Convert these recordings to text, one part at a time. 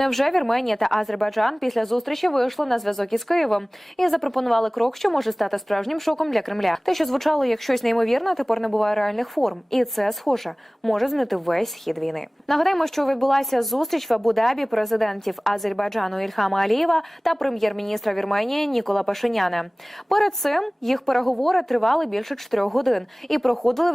Невже Вірменія та Азербайджан після зустрічі вийшли на зв'язок із Києвом і запропонували крок, що може стати справжнім шоком для Кремля? Те, що звучало як щось неймовірне, тепер набуває реальних форм, і це схоже може змінити весь хід війни. Нагадаємо, що відбулася зустріч в Абу-Дабі президентів Азербайджану Ільхама Алієва та прем'єр-міністра Вірменії Нікола Пашиняна. Перед цим їх переговори тривали більше чотирьох годин і проходили в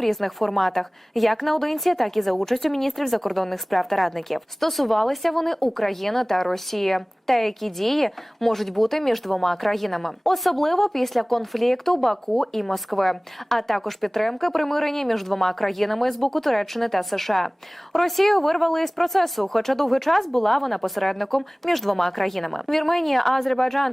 різних форматах, як наодинці, так і за участю міністрів закордонних справ та радників. Стосувалися вони України та Росії, та які дії можуть бути між двома країнами, особливо після конфлікту Баку і Москви, а також підтримки примирення між двома країнами з боку Туреччини та США. Росію вирвали із процесу, хоча довгий час була вона посередником між двома країнами. Вірменія, Азербайджан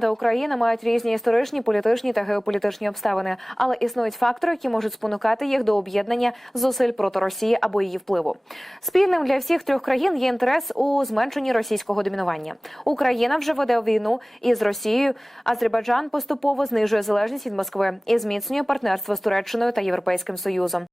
та Україна мають різні історичні, політичні та геополітичні обставини, але існують фактори, які можуть спонукати їх до об'єднання зусиль проти Росії або її впливу. Спільним для всіх трьох країн є інтерес у зменшенні російського домінування. Україна вже веде війну із Росією. Азербайджан поступово знижує залежність від Москви і зміцнює партнерство з Туреччиною та Європейським Союзом.